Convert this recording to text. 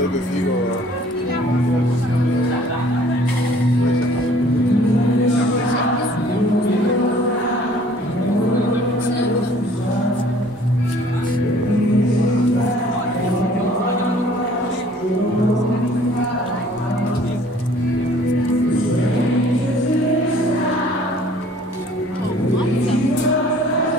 took a few